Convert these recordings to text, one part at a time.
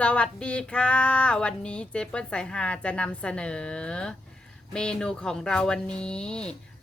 สวัสดีค่ะ วันนี้เจเปิ้ลสายฮาจะนำเสนอ เมนูของเราวันนี้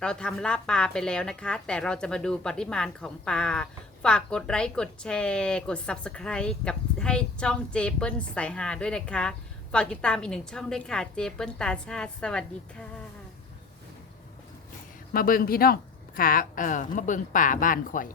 เราทำลาบปลาไปแล้วนะคะ แต่เราจะมาดูปริมาณของปลา ฝากกดไลค์กดแชร์ กด Subscribe กับให้ช่องเจเปิ้ลสายฮาด้วยนะคะ ฝากติดตามอีกหนึ่งช่องด้วยค่ะ เจเปิ้ลตาชาติ สวัสดีค่ะ มาเบิงพี่น้องขาเอ่อมาเบิงป่าบ้านข่อย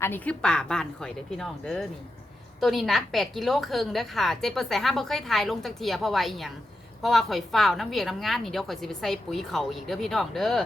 อันนี้คือป่าบ้านข่อยเด้อพี่น้องเด้อนี่ ตัวนี้นัก8กิโลครึ่งเด้อค่ะเจ็ดเปอร์เซ็นต์ห้าบ่เคยทายลงจักเทียเพราะว่าอีหยังเพราะว่าข่อยฝ้าวน้ำเวียกน้ำงานนี่เดี๋ยวข่อยสิไปใส่ปุ๋ยเขาอีกเด้อพี่น้องเด้อ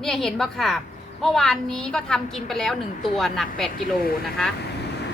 เนี่ยเห็นบ่ค่ะ เมื่อวานนี้ก็ทำกินไปแล้วหนึ่งตัวหนัก8กิโลนะคะ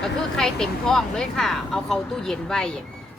ก็คือไข่เต็มท้องเลยค่ะ เอาเข้าตู้เย็นไว้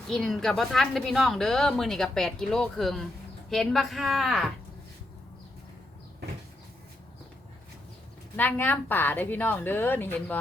กินกับบ่ทันเด้อพี่น้องเด้อมือนี้ก็8กิโลครึ่งเห็นบ่ค่ะนางงามป่าเด้อพี่น้องเด้อนี่เห็นบ่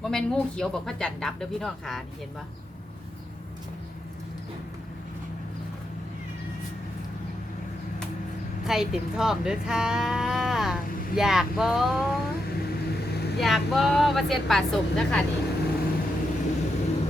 ว่แม่นงูเขียวบอกพระจันทร์ดับเด้อพี่น้องขานี่เห็นปะไข่เต็มท้องเด้อค่ะ อยากบ่อยากบ่ว่าเสียนป่าสมเด้อค่ะนี่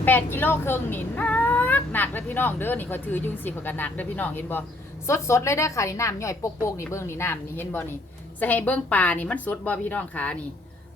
แปดกิโลครึ่งนี่หนักหนักเด้อพี่น้องเด้อนี่เขาถือยุ่งสีขากันหนักเด้อพี่น้องเห็นบ่สดสดเลยเด้อค่ะนี่น้ำย่อยโปกๆนี่เบิ้งนี่น้ำนี่เห็นบ่นี่จะให้เบิ้งปลานี่มันสดบ่พี่น้องขานี่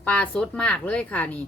ปลาสดมากเลยค่ะนี่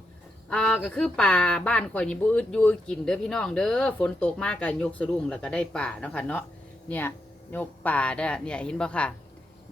อ่าก็คือป่าบ้านข่อยนี่บูอึดอยูกินเด้อพี่น้องเด้อฝนตกมากกันยกสะดุ้งแล้วก็ได้ป่าเนาะค่ะเนาะเนี่ยยกป่าเด้อเนี่ยเห็นบ่ค่ะ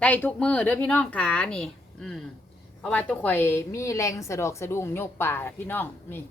ได้ทุกมือเด้อพี่น้องขานี่ อืมเพราะว่าตัวข่อยมีแรงสะดอกสะดุ้งยกป่าพี่น้องนี่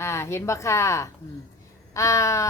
อ่าเห็นบ่ค่ะอืมอ่า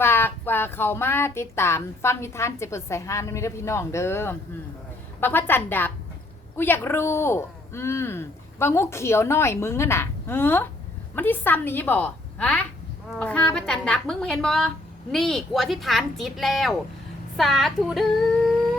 ฝากฝากเขามาติดตามฟังนิทานเจ็บเปิดใส่ห้านนั่นนี่เด้อพี่น้องเด้ออืมบักพระจันทร์ดับ กูอยากรู้ อืมว่างูเขียวน้อยมึงอะน่ะ เฮ้อมันที่ซ้ำนี่บ่ฮะมาฆ่าพระจันทร์ดับมึงเห็นบ่นี่กูอธิษฐานจิตแล้ว สาธุเด้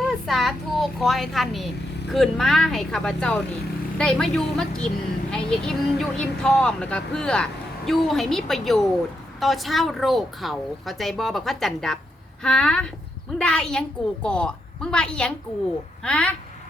อสาธุขอให้ท่านนี่ขึ้นมาให้ข้าพเจ้านี่ ได้มาอยู่มากิน ให้อิ่มอยู่อิ่มท้องแล้วก็เพื่ออยู่ให้มีประโยชน์ ต่อชาวโรคเขาเข้าใจบ่บักพระจันทร์ดับฮะมึงด่าอีหยังกูก่อมึงว่าอีหยังกูฮะ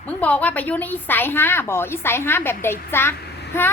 มึงบอกว่าไปอยู่ในอีสายห้าบ่อีสายห้าแบบใดจ๊ะฮะ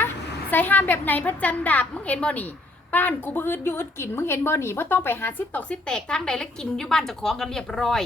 ใสายห้ามแบบไหนพระจันทร์ดับมึงเห็นบ่หนี่บ้านกูบ่อึดอยู่อึดกินมึงเห็นบ่หนี่บ่ต้องไปหาซิตตกซิแตกทางใดแล้วกินอยู่บ้านเจ้าของกันเรียบร้อย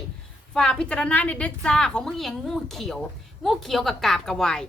ฝากพิจารณาในเด็ดจ้าของมึงอย่างงูเขียว งูเขียวกับกาบกับวาย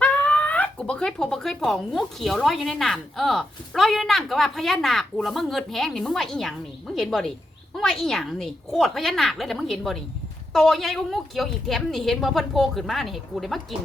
ป๊าดกูบ่เคยพบบ่เคยพองูเขียวลอยอยู่ในน้ำเออลอยอยู่ในน้ำก็ว่าพญานาคกูแล้วมึงเงิดแห้งนี่มึงว่าอีหยังนี่มึงเห็นบ่ดิมึงว่าอีหยังนี่โคตรพญานาคเลยแต่มึงเห็นบ่นี่โตใหญ่กว่างูเขียวอีกแถมนี่เห็นบ่เพิ่นโผล่ขึ้นมานี่ให้กูได้มากิน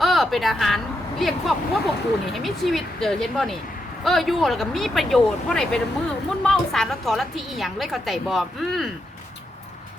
เออ เป็นอาหารเลี้ยงครอบครัวพวกกูนี่ให้มีชีวิตเจอเห็นบ่นี่เอออยู่แล้วก็มีประโยชน์เพราะไหนเป็นมือมุ่นเมาสารละทอละที่อีหยังเลยเข้าใจบ่อืม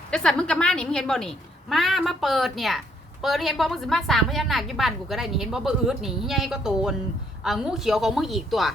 แต่สัตว์มึงก็มานี่มึงเห็นบ่นี่ มามาเปิดเนี่ย เปิดเห็นบ่มึงสิมาสร้างพญานาคอยู่บ้านกูก็ได้นี่เห็นบ่บ่อืดนี่ใหญ่ก็โตนเอ่องูเขียวของมึงอีกตัว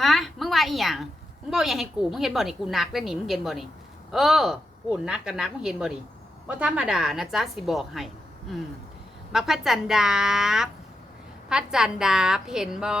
ฮะมึงว่าอีหยังมึงบอกอย่างให้กูมึงเห็นบ่นี่กูหนักแล้วนี่มึงเห็นบ่นี่เออพูดนักกันนักมึงเห็นบ่นี่ว่าธรรมดานะจ๊ะสิบอกให้อืม บักพระจันดาบพระจันดาบเห็นบอ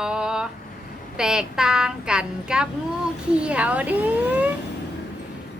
แตกต่างกันกับงูเขียวเดิ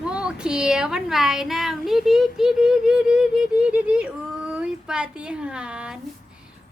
งูเขียวมันว่ายน้ำดีดีดีดีดีดีดีดีดีดีอุ้ยปาฏิหาริย์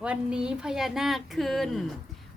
วันนี้พญานาคขึ้น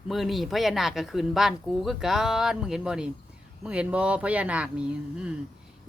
มือนี่พญานาคก็ขึ้นบ้านกูก็กันมึงเห็นบ่นี่มึงเห็นบ่พญานาคนี่อืม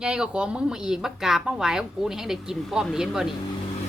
ไงก็ของมึงมาอีกมากราบมาไหวของกูนี่ให้ได้กินพร้อมนี่เห็นบ่นี่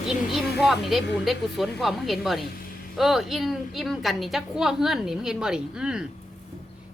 กินอิ่มพร้อมนี่ได้บุญได้กุศลพร้อมมึงเห็นบ่นี่เอออิ่มอิ่มกันนี่จะคั่วเฮือนนี่มึงเห็นบ่นี่อืม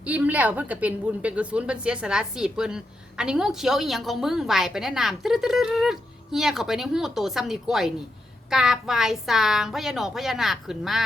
อิ่มแล้วเพิ่นก็เป็นบุญเป็นกุศลเป็นเสียสละสีเพิ่นอันนี้งูเขียวอีหยังของมึงไหวไปแนะนำตึ๊ดตึ๊ดเฮียเข้าไปในหูโตซ้ำนี่ก้อยนี่กราบไหว้สร้างพญานอพญานาคขึ้นมา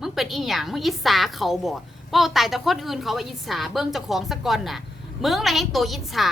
มึงเป็นอีหยังมึงอิจฉาเขาบ่เป้าตายแต่คนอื่นเขาว่าอิจฉาเบิ่งเจ้าของสะก่อนน่ะมึงละไรแห่งโตอิจฉา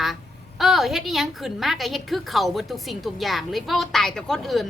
เออเฮ็ดอีหยังขึ้นมากกับเฮ็ดคือเขาเบนทุกสิ่งทุกอย่างเลยเว่าตายแต่คนอื่น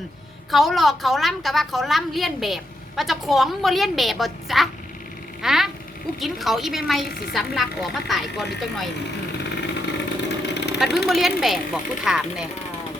เขาหลอกเขาล่ำกับว่าเขาล่ำเลียนแบบว่าเจ้าของบ่เลียนแบบบ่จ๊ะฮะกูกินเขาอีไม่ไม่สิสำลักออกมาตายก่อนนิดจังหน่อยนี่อืมกัดมึงบ่เลียนแบบบอกกูถามแน่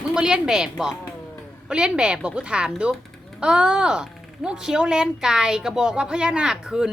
มึงบ่เลียนแบบบอกบ่เลียนแบบบอกกูถามดู เอองูเขียวแลนกายก็บอกว่าพญานาคขึ้น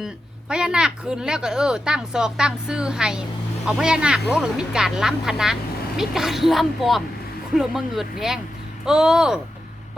พญานาคขึ้นแล้วก็เออ ตั้งศอกตั้งซื่อให้เอาพญานาคลงแล้วก็มีการล้ำพนะมีการล่ำปลอมคุณลงมาเงิดแยงเออ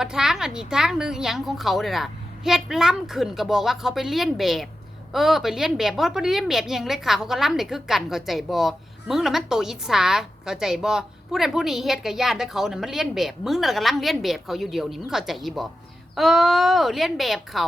ประทางอันอีกทางหนึ่งอหยังของเขาเนี่ยล่ะเฮ็ดล่ำขึ้นก็บอกว่าเขาไปเลียนแบบ เออ ไปเรียนแบบบ่ได้เรียนแบบยังเลยค่ะ เขาก็ล่ำได้คือกันเข้าใจบ่มึงน่ะมันโตอิจฉาเข้าใจบ่ผู้นั้นผู้นี้เฮ็ดกับย่านแต่เขาน่ะมันเรียนแบบ มึงน่ะกำลังเรียนแบบเขาอยู่เดียวนี่มึงเข้าใจอีบ่เออเรียนแบบเขา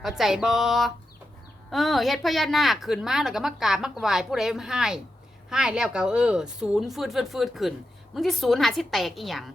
เข้าใจบ่เออเฮ็ดพญานาคขึ้นมาแล้วก็มากราบมากไหว้ผู้ใดให้ให้แล้วก็เออ ศูนย์ฟืดฟืดฟืดขึ้นมึงสิศูนย์หาสิแตกอีหยัง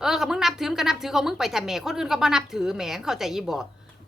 เออก็มึงนับถือมึงก็นับถือเขามึงไปแต่แหม่คนอื่นก็บ่นับถือแหมเข้าใจอีบ่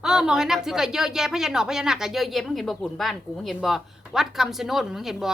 เออมองให้นับถือก็เยอะแยะพญานาคพญานาคก็เยอะแยะมึงเห็นบ่ผุนบ้านกูมึงเห็นบ่วัดคำชะโนดมึงเห็นบ่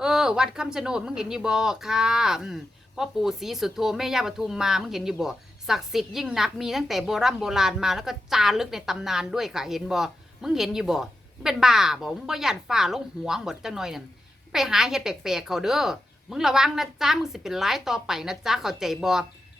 เออ วัดคำชะโนดมึงเห็นอยู่บ่ค่ะอืมพ่อปู่ศรีสุโธแม่ย่าปทุมมามึงเห็นอยู่บ่ศักดิ์สิทธิ์ยิ่งนักมีตั้งแต่โบราณโบราณมาแล้วก็จารึกในตำนานด้วยค่ะ เห็นบ่มึงเห็นอยู่บ่มึงเป็นบ้าบ่มึงบ่ย่านฟ้าลงหัวบ่จังหน่อยนั่นไปหาเฮ็ดแปลกๆเขาเด้อมึงระวังนะจ๊ะมึงสิเป็นร้ายต่อไปนะจ๊ะเข้าใจบ่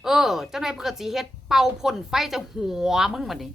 เออจังหน่อยเพิ่นก็สิเฮ็ดเป่าพ่นไฟจะหัวมึงบัดนี้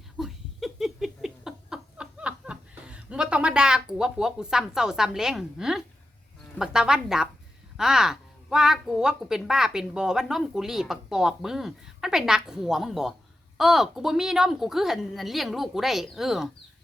มึงบ่ต้องมาด่ากูว่าผัวกูซ้ำเศร้าซ้ำแรงหึบักตะวันดับ อ่า ว่ากูว่ากูเป็นบ้าเป็นบอว่านมกูรีปักปอบมึง มันเป็นนักหัวมึงบ่เออ กูบ่มีนมกูคือหันเลี้ยงลูกกูได้ เออ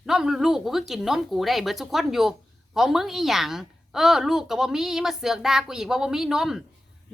นมลูกกูคือกินนมกูได้เบิดทุกคนอยู่ ของมึงอีหยัง เออ ลูกก็บ่มีมาเสือกด่ากูอีกว่าบ่มีนม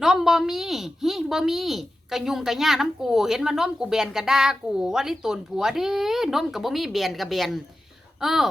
นมบ่มีฮิบ่มี กะยุงกะย่าน้ำกู เห็นว่านมกูแบนกระด่ากู ว่าลิตนผัวเด้นมก็บ่มีแบนกะแบนเออ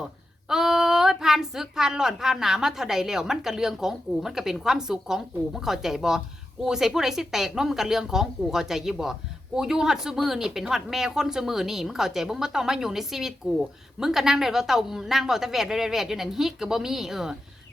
เอ้ยผ่านซึกผ่านร้อนผ่านหนามาเท่าใดแล้ว มันก็เรื่องของกูมันก็เป็นความสุขของกูมึงเข้าใจบ่กูใส่ผู้ใดสิแตกนาะมันก็เรื่องของกูเข้าใจยู่บ่กูอยู่ฮอดซุมือนี่เป็นฮอดแม่คนซุมือนี่มึงเข้าใจบ่บ่ต้องมาอยุ่ในชีวิตกู มึงก็นั่งได้ว่าเต่านั่งเว้าแต่แวดแวดแวดอยู่นั่นฮิกก็บ่มีเออ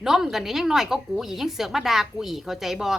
นมกันยังน้อยก็กูอีกยังเสือกมาด่ากูอีกเข้าใจบ่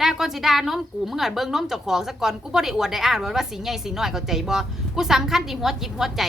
ด่าก่อนสิด่านมกูมึงอะเบิ่งนมเจ้าของซะก่อนกูบ่ได้อวดได้อ้างว่าสิใหญ่สิน้อยเข้าใจบ่กูสำคัญที่หัวจิตหัวใจ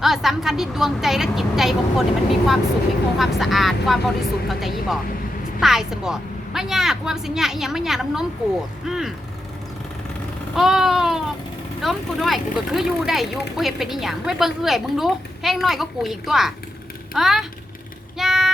เออสำคัญที่ดวงใจและจิตใจของคนเนี่ยมันมีความสุขมีความสะอาด ความบริสุทธิ์เข้าใจยี่บอกตายสมบอกไม่ยากควาสัญญาอีหยังไม่ยากน้ำนมกูอืมโอ้นมกูน้อยกูก็คืออยู่ได้อยู่กูเห็นเป็นอีหยังไม่เบิ่งเอื่อยมึงดูแห้งน้อยก็กูอีกตัวอะ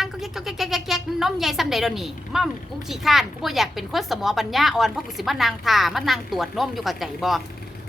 างก็แก๊กแก๊กแก๊กแก๊กแก๊กนมใหญ่ซ้ำใดเดี๋ยวนี้มั่มกูขี้ข้านกูบ่อยากเป็นคนสมอปัญญาอ่อนเพราะกูสิมานางท่ามานั่งตรวจนมอยู่เข้าใจบ่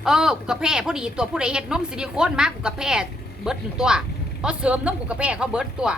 เออกูกระแพ้พอดีตัวผู้ใดเฮ็ดนมซิลิโคนมากูกระแพ้เบิดหนึ่งตัวเพราะเสริมน้ำกูกระแปะเขาเบิดตัว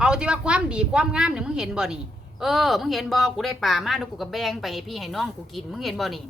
เอาที่ว่าความดีความงามเนี่ยมึงเห็นบ่นี่เออ มึงเห็นบ่กูได้ป่ามาดูกูก็แบงไปให้พี่ให้น้องกูกิน มึงเห็นบ่นี่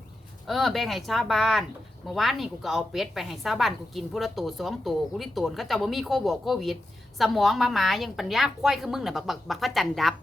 เออ แบงให้ชาวบ้าน เมื่อวานนี่กูก็เอาเป็ดไปให้ชาวบ้านกูกินผู้ละตัวสองตัวกูที่ตนเขาเจะบ่มีโควิดโควิด สมองมาหมายังปัญญาควายคือมึงน่ะบักบักบักพระจันทร์ดับ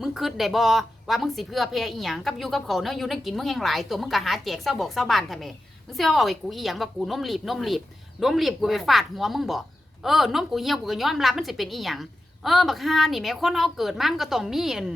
มึงคิดได้บ่ว่ามึงสิเพื่อเพออีหยังกับอยู่กับเขาเนาะอยู่ในกินมึงแห่งหลายตัวมึงก็หาแจกชาวบอกชาวบ้านทำไมมึงเสิเอาไอ้กูอีหยังว่ากูนมรีบนมรีบนมรีบกูไปฟาดหัวมึงบ่เออนมกูเหี่ยวกูก็ยอมรับมันสิเป็นอีหยังเออบักฮานี่แม่คนเฮาเกิดมามันก็ต้องมีอัน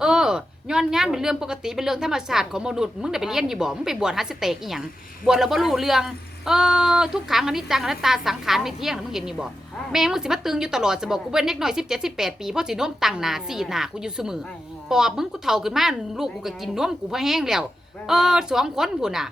เออย้อนย่านเป็นเรื่องปกติเป็นเรื่องธรรมชาติของมนุษย์มึงได้ไปเรียนอยู่บ่มึงไปบวชหาสเต็กอีหยังบวชแล้วบ่รู้เรื่อง เออทุกครั้งอนิจจังอนัตตาสังขารไม่เที่ยงน่ะมึงเห็นอยู่บ่แม่มึงสิมาตึงอยู่ตลอดจะบอกกูเป็นเด็กน้อย17 18ปีเพราะสินมตั้งหน้าสีหน้ากูอยู่ซุมือปอบมึงกูเฒ่าขึ้นมาลูกกูก็กินนมกูพอแห้งแล้ว เออสองคนพุ่นน่ะ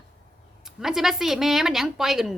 มันสิมาสีแม่มันหยังปล่อยกัน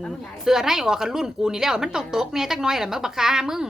เสือในออกกันรุ่นกูนี่แล้ว มันต้องตกแน่จักหน้อยแหละมึงบักคามึง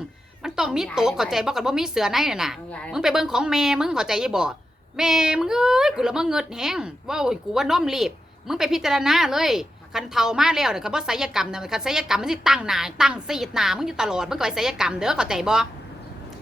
มันต้องมีตกเข้าใจบ่กันบ่มีเสือในน่ะน่ะมึงไปเบิ่งของแม่มึงเข้าใจยี่บ่แม่มึงเอ้ยกูละมึงเงิดแฮงว้าวกูว่าน้อมรีบมึงไปพิจารณาเลยคันเฒ่ามาแล้วเนี่ยคันบ่ศัลยกรรมน่ะคันศัลยกรรมมันสิตั้งหน้าตั้งซีดหน้ามึงอยู่ตลอดมึงก็ไปศัลยกรรมเด้อเข้าใจบ่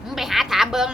มึงไปหาถามเบิ่ง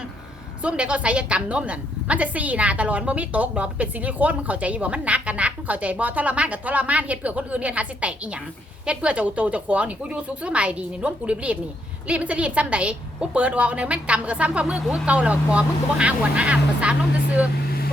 ซุ่มเด็กก็ศัลยกรรมนมนั่นมันจะซีหน้าตลอดบ่มีตกดอกมันเป็นซิลิโคนมึงเข้าใจบ่มันหนักกันนักมึงเข้าใจบ่ทรมานกับทรมานเฮ็ดเพื่อคนอื่นเฮ็ดหาสิแตกอีหยัง เฮ็ดเพื่อเจ้าโตเจ้าของนี่กูอยู่สุขสบายดีนี่ร่วมกูรีบๆนี่รีบมันจะรีบซ้ำใดกูเปิดออกเนี่ยแม่นกำกับซ้ำฝ่ามือกูเก่าแล้วพอมึงกูบ่หาหัวหาอ่างภาษาน้องจะซื้อ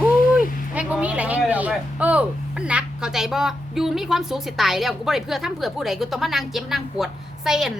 อุ้ยแม่งบ่มีอะไรแห่งดีเออมันหนักเข้าใจบ่อยู่มีความสุขสิตายแล้วกูบ่ได้เพื่อทำเพื่อผู้ใดกูต้องมานั่งเจ็บนั่งปวดเส้น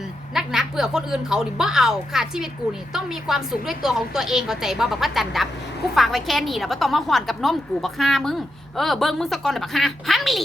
นักๆเพื่อคนอื่นเขานี่บ่เอาขาดชีวิตกูนี่ต้องมีความสุขด้วยตัวของตัวเองเข้าใจบ่บักพระจันทร์ดับกูฝากไว้แค่นี้แหละบ่ต้องมาห่อนกับนมกูบักฮามึงเออเบิ่งมึงสะก่อนบักฮาฮัมลี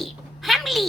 ฮัมลี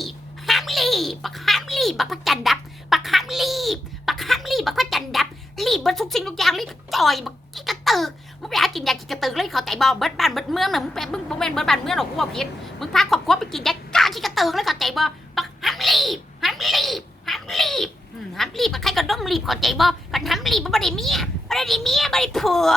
ฮัมลีบักฮัมลีบักพระจันทร์ดับบักฮัมลีบบักฮัมลีบักพระจันทร์ดับรีบบิดทุกสิ่งทุกอย่างเลยจ่อยบักขี้กระตึกมึงไปหากินยาขี้กระตึกเลยเขาใจบ่เบิดบ้านเบิดเมืองน่ะมึงเป็นมึงบ่แม่นเบิดบ้านเมืองหรอกกูว่าผิดมึงพาครอบครัวไปกินยาก้าขี้กระตึกเลยเขาใจบ่บักห้ามรีบห้ามรีบห้ามรีบอืมห้ามรีบบักใครก็ต้องรีบเขาใจบ่กันห้ามรีบมันบ่ได้เมียบ่ได้เมียบ่ได้ผัว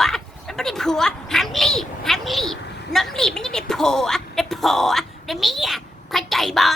มันบ่ได้ผัวห้ามรีบห้ามรีบน้ำรีบมันจะได้ผัวได้ผัวได้เมียเข้าใจบ่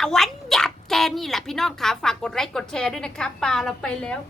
ตะวันดับแกนี่แหละพี่น้องขาฝากกดไลค์กดแชร์ด้วยนะครับปลาเราไปแล้ว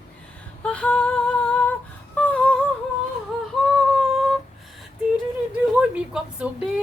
ดูดูดูดูโอ้ยมีความสุขดี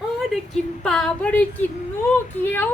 เออได้กินปลาไม่ได้กินงูเขียว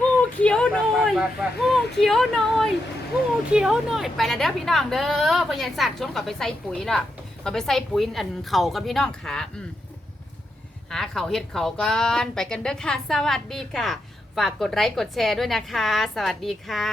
งูเขียวหน่อยงูเขียวหน่อยงูเขียวหน่อยไปแล้วเด้อพี่น้องเด้อพยานสัตว์ชวนก่อนไปใส่ปุ๋ยล่ะก่อนไปใส่ปุ๋ยอันเขากับพี่น้องขาอืมหาเขาเฮ็ดเขากันไปกันเด้อค่ะ สวัสดีค่ะ ฝากกดไลค์กดแชร์ด้วยนะคะ สวัสดีค่ะ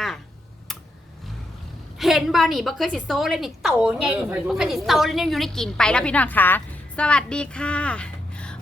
เห็นบอนี่บ่เคยสิโซเลยนี่โตไงบ่เคยสิโซเลยนี่อยู่ในกินไปแล้วพี่น้องคะสวัสดีค่ะ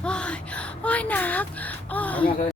โอ้ยโอ้ยหนักโอ้ย เอามาเลย